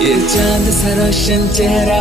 ये चाँद सा रोशन चेहरा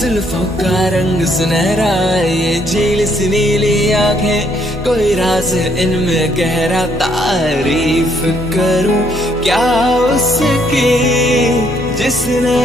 जुल्फों का रंग सुनहरा ये झील सी नीली आँखें कोई राज इनमें गहरा तारीफ़ करूँ क्या उसकी जिसने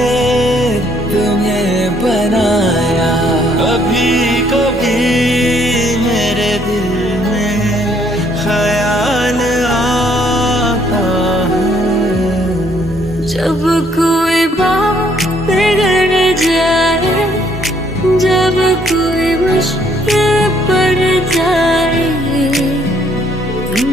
तुम्हें बनाया। कभी कभी मेरे दिल में ख्याल आता है। जब कोई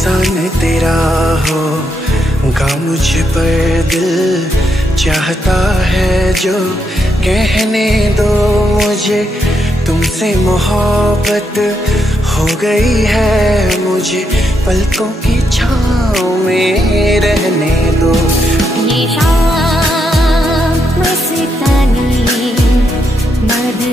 एहसान तेरा, हो। गा मुझ पर दिल चाहता है जो कहने दो मुझे। तुमसे मोहब्बत हो गई है मुझे, पलकों की छाँव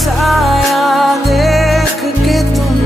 साया देख के तुम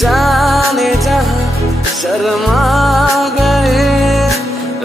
जाने जहाँ शर्मा गए।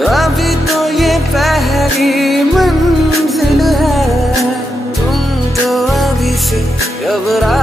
अभी तो ये पहली मंजिल है। तुम तो अभी से घबरा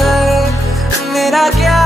गए। मेरा क्या